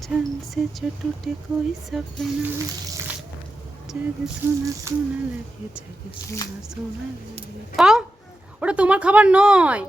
चांद से जो टूटे कोई सपना जग सोना सोना लगे जग सोना सोना लगे দাও ওটা তোমার খাবার নয়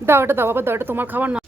দাও ওটা দাও বাবা দাও ওটা তোমার খাবার নয়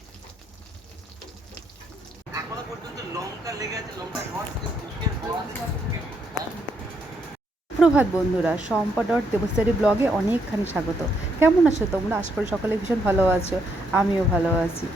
প্রভাত বন্ধুরা শম্পা ডট দেবস্তারি ব্লগে অনেকখানি স্বাগত কেমন আছো তোমরা আশা করি সকলে ভীষণ ভালো আছো আমিও ভালো আছি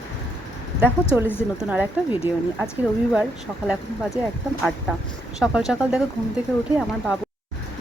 দেখো, চলে এসেছি নতুন আর একটা ভিডিও নিয়ে। আজকে রবিবার, সকাল এখন বাজে একদম আটটা। সকাল সকাল দেখো, ঘুম থেকে উঠে আমার বাবু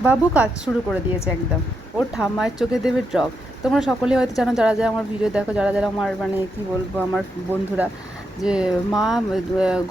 বাবু কাজ শুরু করে দিয়েছে একদম। ওর ঠাম্মায়ের চোখে দেবে ড্রপ তোমরা সকলে হয়তো জানো, যারা যারা আমার ভিডিও দেখো, যারা যারা আমার মানে কি বলব, আমার বন্ধুরা, যে মা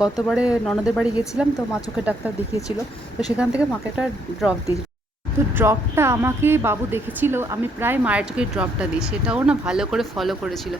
গতবারে ননদের বাড়ি গেছিলাম, তো মা চোখের ডাক্তার দেখিয়েছিল। তো সেখান থেকে মাকে একটা ড্রপ দিয়েছিল। তো ড্রপটা আমাকে বাবু দেখেছিল, আমি প্রায় মায়ের চোখে ড্রপটা দিই, সেটাও না ভালো করে ফলো করেছিল।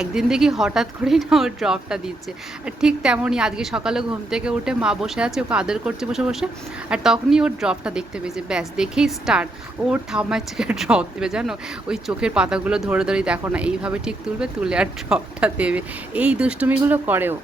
একদিন দেখি হঠাৎ করেই না ওর ড্রপটা দিচ্ছে। আর ঠিক তেমনই আজকে সকালে ঘুম থেকে উঠে মা বসে আছে, ওকে আদর করছে বসে বসে, আর তখনই ওর ড্রপটা দেখতে পেয়েছে। ব্যাস, দেখেই স্টার্ট ওর ঠাম্মার চোখে ড্রপ দেবে, জানো? ওই চোখের পাতাগুলো ধরে ধরেই দেখো না, এইভাবে ঠিক তুলবে, তুলে আর ড্রপটা দেবে। এই দুষ্টুমিগুলো করেও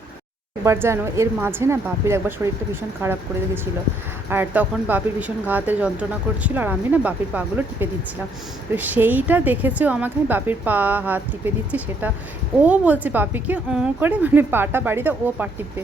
একবার জানো, এর মাঝে না বাপির একবার শরীরটা ভীষণ খারাপ করে গেছিল আর তখন বাপির ভীষণ ঘাতে যন্ত্রণা করছিল আর আমি না বাপির পাগুলো টিপে দিচ্ছিলাম। তো সেইটা দেখেছেও আমাকে আমি বাপির পা, হাত টিপে দিচ্ছি, সেটা ও বলছে বাপিকে ও করে মানে পাটা বাড়িতে ও পা টিপে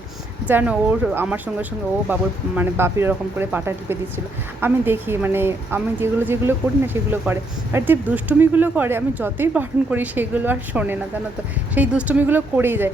যেন ওর, আমার সঙ্গে সঙ্গে ও বাবুর মানে বাপির ওরকম করে পাটা টিপে দিচ্ছিল। আমি দেখি মানে আমি যেগুলো যেগুলো করি না সেগুলো করে। আর যে দুষ্টুমিগুলো করে, আমি যতই বারণ করি সেগুলো আর শোনে না, জানো তো? সেই দুষ্টুমিগুলো করেই যায়।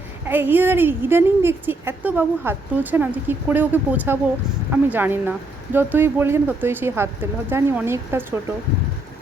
ইদানিং ইদানিং দেখছি এত বাবু হাত তুলছে না যে কী করে ওকে বোঝাবো, আমি জানি না। যতই বলি যেন ততই সেই হাত তোলে। জানি অনেকটা ছোট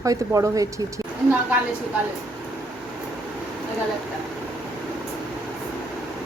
হয়তো বড় হয়ে ঠিক ঠিক। না গালে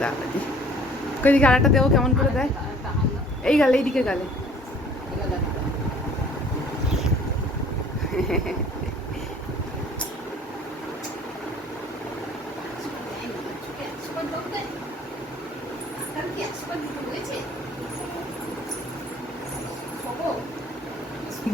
দাঁড়াদি ওইদিকে আর একটা। দেবো কেমন করে দেয়? এই গালে এইদিকে গালে। এই গালে একটা।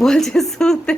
বলছে শুতে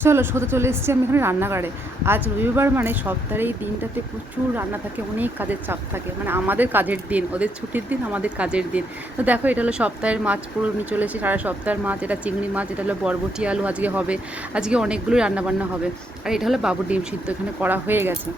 চলো শোতে চলে এসেছি আমি এখানে রান্নাঘরে। আজ রবিবার মানে সপ্তাহের এই দিনটাতে প্রচুর রান্না থাকে, অনেক কাজের চাপ থাকে। মানে আমাদের কাজের দিন, ওদের ছুটির দিন, আমাদের কাজের দিন। তো দেখো, এটা হলো সপ্তাহের মাছ পুরো চলে এসেছি, সারা সপ্তাহের মাছ, এটা চিংড়ি মাছ, এটা হলো বরবটি আলু আজকে হবে। আজকে অনেকগুলোই রান্নাবান্না হবে। আর এটা হলো বাবুর ডিম সিদ্ধ, এখানে করা হয়ে গেছে।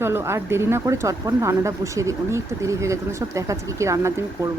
চলো, আর দেরি না করে চটপট রান্নাটা বসিয়ে দিই, অনেকটা দেরি হয়ে গেছে সব দেখাচ্ছি কী কী রান্নাতে আমি করব।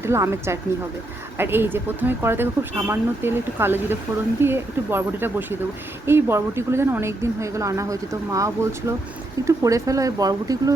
এটা হলো আমের চাটনি হবে। আর এই যে প্রথমে কড়াতে খুব সামান্য তেল একটু কালো জিরে ফোড়ন দিয়ে একটু বরবটিটা বসিয়ে দেবো। এই বরবটিগুলো যেন অনেক দিন হয়ে গেলো আনা হয়েছে। তো মা বলছিল, একটু করে ফেলো, এই বরবটিগুলো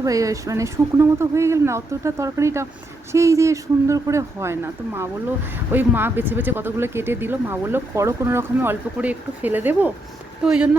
মানে শুকনো মতো হয়ে গেলে না, অতটা তরকারিটা সেই যে সুন্দর করে হয় না। তো মা বলল, ওই মা বেছে বেছে কতগুলো কেটে দিল। মা বলল, করো কোনো রকমে, অল্প করে একটু ফেলে দেবো। তো ওই জন্য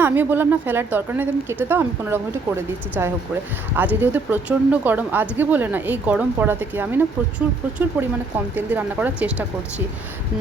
জন্য আমিও বললাম, না, ফেলার দরকার নেই, তুমি কেটে দাও, আমি কোনো রকম একটু করে দিচ্ছি, যাই হোক করে। আজকে যেহেতু প্রচণ্ড গরম, আজকে বলে না, এই গরম পড়া থেকে আমি না প্রচুর প্রচুর পরিমাণে কম তেল দিয়ে রান্না করার চেষ্টা করছি।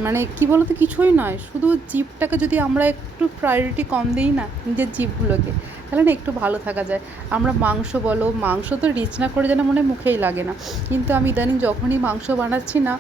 মানে কি বলতো, কিছুই নয়, শুধু জিভটাকে যদি আমরা একটু প্রায়োরিটি কম দিই না, নিজের জিভগুলোকে, তাহলে না একটু ভালো থাকা যায়। আমরা মাংস বলো, মাংস তো রিচ না করে যেন মনে মুখেই লাগে না। কিন্তু আমি ইদানিং যখনই মাংস বানাচ্ছি না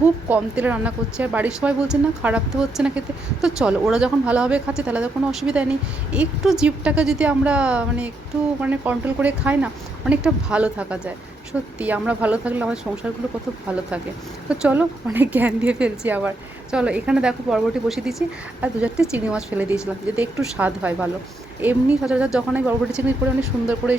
খুব কম তেলে রান্না করছে। আর বাড়ির সবাই বলছে, না, খারাপ তো হচ্ছে না খেতে। তো চলো, ওরা যখন ভালোভাবে খাচ্ছে তাহলে তো কোনো অসুবিধা নেই। একটু জিভটাকে যদি আমরা মানে একটু মানে কন্ট্রোল করে খাই না, অনেকটা ভালো থাকা যায়। সত্যি, আমরা ভালো থাকলে আমাদের সংসারগুলো কত ভালো থাকে। তো চলো, অনেক জ্ঞান দিয়ে ফেলছি আবার। চলো, এখানে দেখো বরবটি বসিয়ে দিয়েছি আর দু চারটে চিংড়ি মাছ ফেলে দিয়েছিলাম, যাতে একটু স্বাদ হয় ভালো। এমনি সচরাচর যখন আমি বরবটি চিংড়ি করি, অনেক সুন্দর করে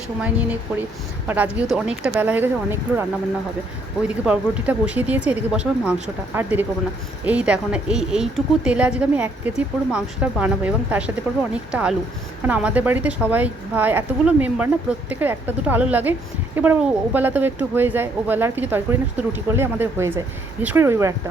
সময় নিয়ে নিয়ে করি। বাট আজকেও তো অনেকটা বেলা হয়ে গেছে, অনেকগুলো রান্নাবান্না হবে। ওইদিকে বরবটিটা বসিয়ে দিয়েছি, এদিকে বসাবো মাংসটা। আর দেরি করব না। এই দেখো না, এই, এইটুকু তেলে আজকে আমি এক কেজি পুরো মাংসটা বানাবো এবং তার সাথে পড়ব অনেকটা আলু। কারণ আমাদের বাড়িতে সবাই ভাই, এতগুলো মেম্বার না, প্রত্যেকের একটা দুটো আলু লাগে। এবার ওবেলাতেও একটু হয়ে যায়। ওবেলার কিছু তরকারি না, শুধু রুটি করলেই আমাদের হয়ে যায়। বিশেষ করে রবিবার একটা।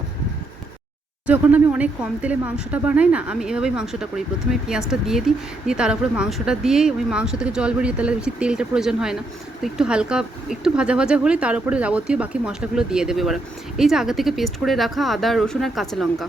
যখন আমি অনেক কম তেলে মাংসটা বানাই না, আমি এভাবেই মাংসটা করি। প্রথমে পেঁয়াজটা দিয়ে দিই, দিয়ে তার উপরে মাংসটা দিয়ে ওই মাংস থেকে জল বেরিয়ে তাহলে বেশি তেলটা প্রয়োজন হয় না। তো একটু হালকা, একটু ভাজা ভাজা হলে তার উপরে যাবতীয় বাকি মশলাগুলো দিয়ে দেবে এবার। এই যে আগে থেকে পেস্ট করে রাখা আদা, রসুন আর কাঁচা লঙ্কা।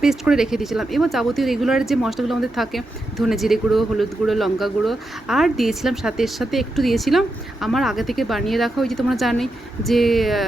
পেস্ট করে রেখে দিয়েছিলাম। এবার যাবতীয় রেগুলার যে মশলাগুলো আমাদের থাকে, ধনে জিরে গুঁড়ো, হলুদ গুঁড়ো, লঙ্কা গুঁড়ো, আর দিয়েছিলাম সাথে সাথে একটু দিয়েছিলাম। আমার আগে থেকে বানিয়ে রাখা ওই যে তোমরা জানোই যে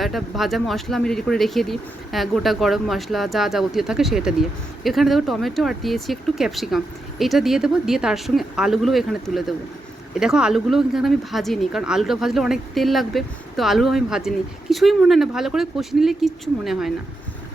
একটা ভাজা মশলা আমি রেডি করে রেখে দিই। গোটা গরম মশলা যা যাবতীয় থাকে সেটা দিয়ে। এখানে দেবো টমেটো আর দিয়েছি একটু ক্যাপসিকাম এটা দিয়ে দেবো, দিয়ে তার সঙ্গে আলুগুলো এখানে তুলে দেবো। দেখো আলুগুলো কিন্তু আমি ভাজিনি, কারণ আলুটা ভাজলে অনেক তেল লাগবে, তো আলু আমি ভাজিনি। কিছুই মনে হয় না, ভালো করে কষে নিলে কিচ্ছু মনে হয় না।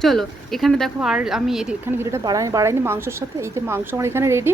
চলো, এখানে দেখো আর আমি এটি- এখানে ভিডিওটা বাড়াই, বাড়াইনি মাংসর সাথে, এই যে মাংস আমার এখানে রেডি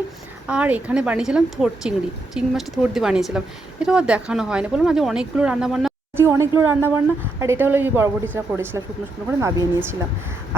আর এখানে বানিয়েছিলাম থোট চিংড়ি চিংড়ি মাছটা থোট দিয়ে বানিয়েছিলাম। এটাও আর দেখানো না বললাম আজ অনেকগুলো রান্নাবান্না আজকে অনেকগুলো রান্নাবান্না, আর এটা হলো এই বরবটিটা করেছিলাম, শুকনো শুকনো করে নামিয়ে নিয়েছিলাম।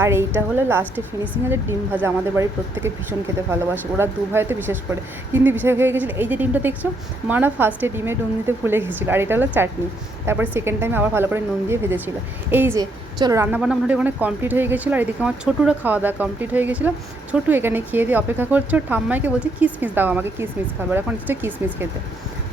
আর এইটা হলো লাস্টে ফিনিশিং এর ডিম ভাজা, আমাদের বাড়ির প্রত্যেকে ভীষণ খেতে ভালোবাসে, ওরা দু ভাইতে বিশেষ করে। কিন্তু বিষয় হয়ে গেছিল, এই যে ডিমটা দেখছ, মা না ফার্স্টে ডিমে নুন দিতে ভুলে গেছিল, আর এটা হলো চাটনি। তারপরে সেকেন্ড টাইম আবার ভালো করে নুন দিয়ে ভেজেছিল। এই যে, চলো রান্নাবান্না মোটামুটি ওখানে কমপ্লিট হয়ে গেছিল, আর এদিকে আমার ছোটুরা খাওয়া দাওয়া কমপ্লিট হয়ে গেছিল। ছোটু এখানে খেয়ে দিয়ে অপেক্ষা করছ ঠাম্মাইকে বলছে, কিসমিস দাও আমাকে, কিসমিস খাবার এখন হচ্ছে কিসমিস খেতে।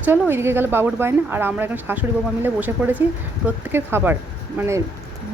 চলো ওইদিকে গেল বাবুর বায়না, আর আমরা এখন শাশুড়ি বাবা মিলে বসে পড়েছি প্রত্যেকের খাবার মানে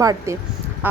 বাড়তে।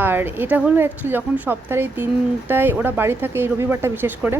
আর এটা হলো অ্যাকচুয়ালি যখন সপ্তাহে তিনটায় ওরা বাড়ি থাকে এই রবিবারটা বিশেষ করে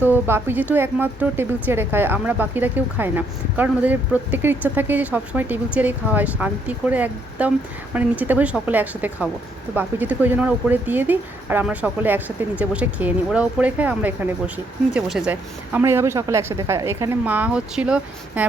তো বাপি যেটু একমাত্র টেবিল চেয়ারে খায়, আমরা বাকিরা কেউ খায় না। কারণ ওদের প্রত্যেকের ইচ্ছা থাকে যে সবসময় টেবিল চেয়ারেই খাওয়া হয় শান্তি করে একদম মানে নিচেতে বসে সকলে একসাথে খাব। তো বাপি যেতে ওই জন্য আমরা উপরে দিয়ে দিই আর আমরা সকলে একসাথে নিচে বসে খেয়ে নিই। ওরা ওপরে খায়, আমরা এখানে বসি, নিচে বসে যাই। আমরা এভাবে সকলে একসাথে খাই। এখানে মা হচ্ছিল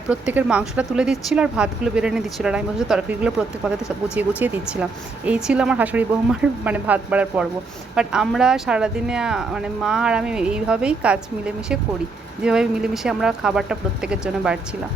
প্রত্যেকের মাংসটা তুলে দিচ্ছিল আর ভাতগুলো বেড়ে এনে দিচ্ছিল। আর আমি বসে তরকারিগুলো প্রত্যেক পাতাতে গুছিয়ে গুছিয়ে দিচ্ছিলাম। এই ছিল আমার শাশুড়ি বৌমার মানে ভাত বাড়ার পর্ব। বাট আমরা সারাদিনে মানে মা আর আমি এইভাবেই কাজ মিলেমিশে করি। যেভাবে মিলেমিশে আমরা খাবারটা প্রত্যেকের জন্য বাড়ছিলাম।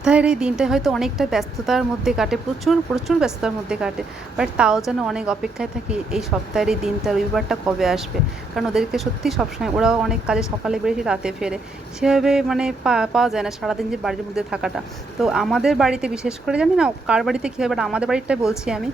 সপ্তাহের এই দিনটা হয়তো অনেকটা ব্যস্ততার মধ্যে কাটে, প্রচুর প্রচুর ব্যস্ততার মধ্যে কাটে। বাট তাও যেন অনেক অপেক্ষায় থাকি এই সপ্তাহের এই দিনটা, রবিবারটা কবে আসবে? কারণ ওদেরকে সত্যি সবসময়, ওরাও অনেক কাজে সকালে বেরিয়ে রাতে ফেরে। সেভাবে মানে পাওয়া যায় না সারাদিন যে বাড়ির মধ্যে থাকাটা। তো আমাদের বাড়িতে বিশেষ করে জানি না কার বাড়িতে কী হয়, বাট আমাদের বাড়িটাই বলছি আমি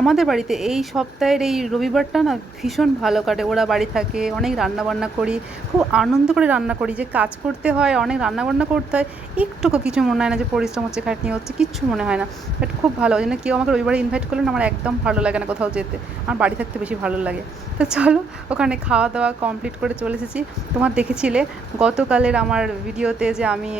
আমাদের বাড়িতে এই সপ্তাহের এই রবিবারটা না ভীষণ ভালো কাটে। ওরা বাড়ি থাকে, অনেক রান্না বান্না করি, খুব আনন্দ করে রান্না করি। যে কাজ করতে হয়, অনেক রান্না বান্না করতে হয়, একটুকু কিছু মনে হয় না যে পরিশ্রম হচ্ছে, খাটনি হচ্ছে, কিচ্ছু মনে হয় না। বাট খুব ভালো, ওই জন্য কেউ আমাকে রবিবারে ইনভাইট করলেন আমার একদম ভালো লাগে না কোথাও যেতে। আমার বাড়ি থাকতে বেশি ভালো লাগে। তো চলো, ওখানে খাওয়া দাওয়া কমপ্লিট করে চলে এসেছি। তোমার দেখেছিলে গতকালের আমার ভিডিওতে যে আমি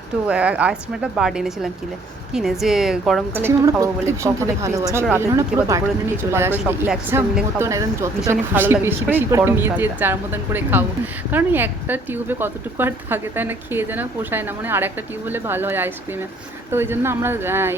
একটু আইসক্রিম একটা বার্ড এনেছিলাম কিনে। কিনে যে গরমকালে একটু খাব বলে কখনো ভালোবাসি। রাতের দিকে বা দুপুরের দিকে চলে আসি সকলে একসাথে মিলে খাব। মতন একদম যতটা ভীষণই ভালো লাগে বেশি বেশি করে করে নিয়ে গরমকালটা। যার মতন করে খাব কারণ এই একটা টিউবে কতটুকু আর থাকে তাই না খেয়ে যেন পোষায় না মানে আর একটা টিউব হলে ভালো হয় আইসক্রিমে তো ওই জন্য আমরা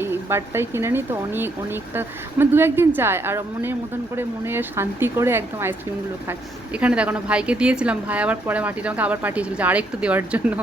এই বারটাই কিনে নিই তো অনেক অনেকটা মানে দু একদিন যায় আর মনের মতন করে মনে শান্তি করে একদম আইসক্রিমগুলো খায় এখানে দেখো না ভাইকে দিয়েছিলাম ভাই আবার পরে মাটিটা আমাকে আবার পাঠিয়েছিল যে আরেকটু দেওয়ার জন্য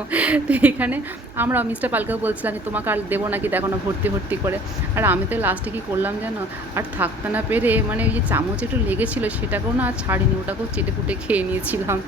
তো এখানে আমরা মিস্টার পালকেও বলছিলাম যে তোমাকে আর দেবো নাকি দেখো না ভর্তি ভর্তি করে। আর আমি তো লাস্টে কি করলাম জানো? আর থাকতে না পেরে মানে ওই যে চামচ একটু লেগেছিলো সেটাকেও না আর ছাড়িনি, ওটাকেও চেটে ফুটে খেয়ে নিয়েছিলাম।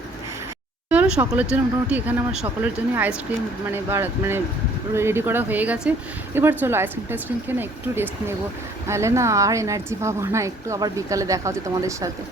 চলো সকলের জন্য মোটামুটি এখানে আমার সকলের জন্য আইসক্রিম মানে বার- মানে রেডি করা হয়ে গেছে। এবার চলো আইসক্রিম টাইসক্রিম খেয়ে না একটু রেস্ট নেব। নাহলে না আর এনার্জি পাবো না, একটু আবার বিকালে দেখা হচ্ছে তোমাদের সাথে।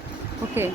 ওকে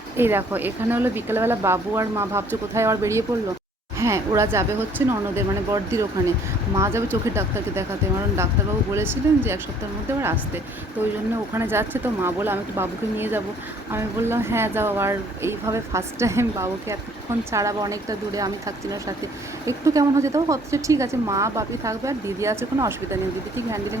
এই দেখো, এখানে হলো বিকালবেলা বাবু আর মা, ভাবছ কোথায় আবার বেরিয়ে পড়ল? হ্যাঁ ওরা যাবে হচ্ছে ননদের মানে বড়দির ওখানে। মা যাবে চোখের ডাক্তারকে দেখাতে। কারণ ডাক্তারবাবু বলেছিলেন যে, এক সপ্তাহের মধ্যে আবার আসতে। তো ওই জন্য ওখানে যাচ্ছে। তো মা বলে, আমি তো বাবুকে নিয়ে যাব। আমি বললাম হ্যাঁ যাও। আর এইভাবে ফার্স্ট টাইম বাবুকে এতক্ষণ ছাড়াবো অনেকটা দূরে আমি থাকছি না সাথে। একটু কেমন হচ্ছে? তবু অথচ ঠিক আছে, মা, বাপি থাকবে, আর দিদি আছে, কোনো অসুবিধা নেই। দিদি ঠিক হ্যান্ডেলিং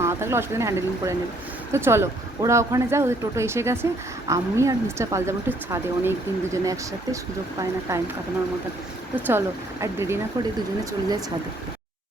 মা থাকলে অসুবিধা নেই হ্যান্ডেলিং করে নেবে। তো চলো, ওরা ওখানে যায় ওদের টোটো এসে গেছে। আমি আর মিস্টার পাল যাব একটু ছাদে অনেক দিন দুজনে একসাথে সুযোগ পায় না টাইম কাটানোর মতন। তো চলো, আর দেরি না করে দুজনে চলে যায় ছাদে।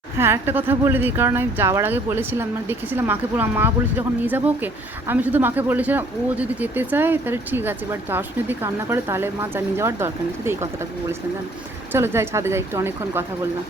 হ্যাঁ একটা কথা বলে দিই, কারণ আমি যাওয়ার আগে বলেছিলাম মানে দেখেছিলাম মাকে বললাম, মা বলেছে যখন নিয়ে যাব ওকে? আমি শুধু মাকে বলেছিলাম, ও যদি যেতে চায়, তাহলে ঠিক আছে বাট যাওয়ার সময় যদি কান্না করে, তাহলে মা জানিয়ে যাওয়ার দরকার নেই। শুধু এই কথাটা বলেছিলাম, জানো? চলো যাই ছাদে যাই, একটু অনেকক্ষণ কথা বললাম।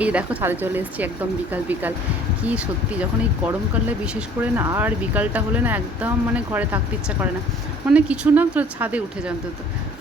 এই যে দেখো ছাদে চলে এসেছি একদম বিকাল বিকাল। কি সত্যি, যখন এই গরমকালে বিশেষ করে না, আর বিকালটা হলে না একদম মানে ঘরে থাকতে ইচ্ছা করে না। মানে কিছু না, তো ছাদে উঠে যান তো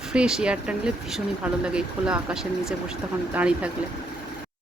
ফ্রেশ এয়ারটা নিলে ভীষণই ভালো লাগে, এই খোলা আকাশের নিচে বসে তখন দাঁড়িয়ে থাকলে।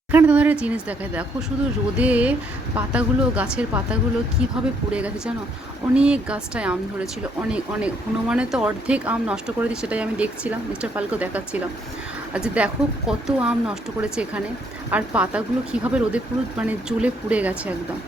এখানে তোমাদের একটা জিনিস দেখায়, দেখো শুধু রোদে পাতাগুলো, গাছের পাতাগুলো কীভাবে পুড়ে গেছে জানো? অনেক গাছটায় আম ধরেছিল, অনেক অনেক। হনুমানে তো অর্ধেক আম নষ্ট করে দিই সেটাই আমি দেখছিলাম মিস্টার পালকেও দেখাচ্ছিলাম। আর যে দেখো কত আম নষ্ট করেছে এখানে। আর পাতাগুলো কীভাবে রোদে পুরো মানে জ্বলে পুড়ে গেছে একদম।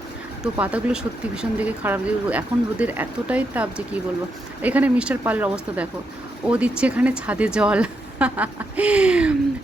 তো পাতাগুলো সত্যি ভীষণ দেখে খারাপ যে এখন রোদের এতটাই তাপ যে কী বলব। এখানে মিস্টার পালের অবস্থা দেখো। ও দিচ্ছে এখানে ছাদে জল।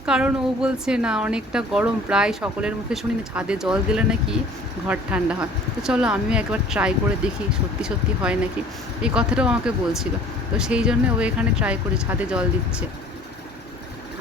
কারণ ও বলছে, না, অনেকটা গরম। প্রায় সকলের মুখে শুনি ছাদে জল দিলে নাকি ঘর ঠান্ডা হয়। তো চলো আমিও একবার ট্রাই করে দেখি, সত্যি সত্যি হয় নাকি? এই কথাটাও আমাকে বলছিল। তো সেই জন্য ও এখানে ট্রাই করে ছাদে জল দিচ্ছে।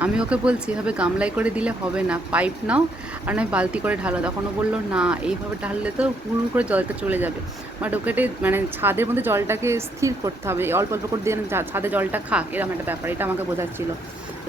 আমি ওকে বলছি, এভাবে গামলাই করে দিলে হবে না, পাইপ নাও আর নয় বালতি করে ঢালো। তখন ও বলল, না, এইভাবে ঢাললে তো হুড় করে জলটা চলে যাবে। বাট ওকে মানে ছাদের মধ্যে জলটাকে স্থির করতে হবে, অল্প অল্প করে দিয়ে ছাদে জলটা খাক, এরকম একটা ব্যাপার, এটা আমাকে বোঝাচ্ছিল।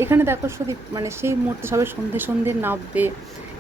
এখানে দেখো শুধু মানে সেই মুহূর্তে সবে সন্ধে সন্ধে নামবে।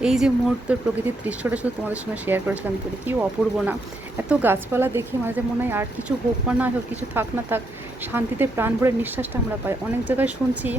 এই যে মুহূর্ত প্রকৃতির দৃশ্যটা শুধু তোমাদের সঙ্গে শেয়ার করেছিলাম তুলে কি অপূর্ব না? এত গাছপালা দেখে মাঝে মনে হয় আর কিছু হোক বা না হোক কিছু থাক না থাক শান্তিতে প্রাণ ভরে নিঃশ্বাসটা আমরা পাই। অনেক জায়গায় শুনছি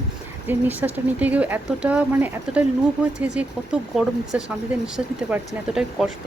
যে নিঃশ্বাসটা নিতে গিয়েও এতটা মানে এতটাই লুপ হয়েছে যে কত গরম নিঃশ্বাস শান্তিতে নিঃশ্বাস নিতে পারছি না এতটাই কষ্ট।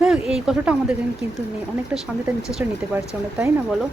হোক, এই কষ্টটা আমাদের এখানে কিন্তু নেই। অনেকটা শান্তিতে নিঃশ্বাসটা নিতে পারছি আমরা তাই না বলো?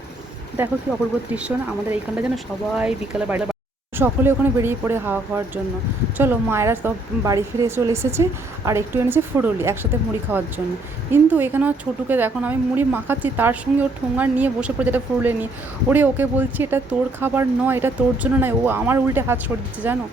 দেখো কি অপূর্ব দৃশ্য না? আমাদের এইখানটা যেন সবাই বিকালে বাড়ি সকলে ওখানে বেরিয়ে পড়ে হাওয়া খাওয়ার জন্য। চলো, মায়েরা সব বাড়ি ফিরে চলে এসেছে আর একটু এনেছে ফুরুলি একসাথে মুড়ি খাওয়ার জন্য। কিন্তু এখানে আমার ছোটুকে দেখো আমি মুড়ি মাখাচ্ছি, তার সঙ্গে ওর ঠোঙার নিয়ে বসে পড়ে যেটা ফুরুলে নিয়ে। ওরে, ওকে বলছি, এটা তোর খাবার নয়, এটা তোর জন্য নয়। ও আমার উল্টে হাত সরিয়ে দিচ্ছে, জানো?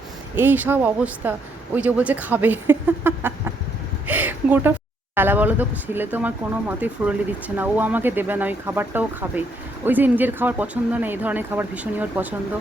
এই সব অবস্থা। ওই যে বলছে, খাবে। গোটা বেলা বলো তো, ছেলে তো আমার কোনো মতেই ফুরলি দিচ্ছে না। ও আমাকে দেবে না, ওই খাবারটাও খাবে। ওই যে নিজের খাবার পছন্দ না, এই ধরনের খাবার ভীষণই ওর পছন্দ।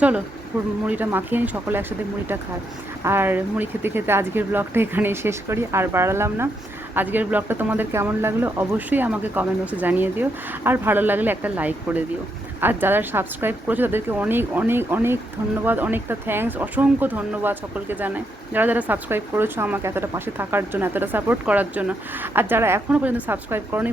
চলো পুর- মুড়িটা মাখিয়ে নিই, সকলে একসাথে মুড়িটা খায় আর মুড়ি খেতে খেতে আজকের ব্লগটা এখানেই শেষ করি, আর বাড়ালাম না। আজকের ব্লগটা তোমাদের কেমন লাগল অবশ্যই আমাকে কমেন্ট বক্সে জানিয়ে দিও, আর ভালো লাগলে একটা লাইক করে দিও। আর যারা সাবস্ক্রাইব করেছে তাদেরকে অনেক অনেক অনেক ধন্যবাদ, অনেকটা থ্যাঙ্কস অসংখ্য ধন্যবাদ সকলকে জানাই। যারা যারা সাবস্ক্রাইব করেছ আমাকে এতটা পাশে থাকার জন্য, এতটা সাপোর্ট করার জন্য। আর যারা এখনও পর্যন্ত সাবস্ক্রাইব করনি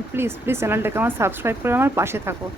প্লিজ প্লিজ চ্যানেলটাকে আমার সাবস্ক্রাইব করে আমার পাশে থাকো।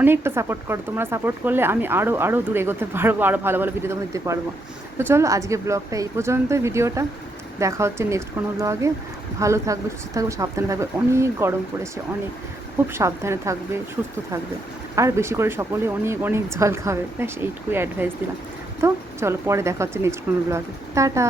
অনেকটা সাপোর্ট করো। তোমরা সাপোর্ট করলে আমি আরও আরও দূর এগোতে পারব আরও ভালো ভালো ভিডিও তোমাদের দিতে পারব। তো চলো, আজকে ব্লগটা এই পর্যন্তই। ভিডিওটা দেখা হচ্ছে নেক্সট কোনো ব্লগে ভালো থাকবে, সুস্থ থাকবে, সাবধানে থাকবে। অনেক গরম পড়েছে, অনেক, খুব সাবধানে থাকবে, সুস্থ থাকবে। আর বেশি করে সকলে অনেক অনেক জল খাবে। ব্যাস, এইটুকুই অ্যাডভাইস দিলাম। তো চলো, পরে দেখা হচ্ছে নেক্সট কোনো ব্লগে টাটা!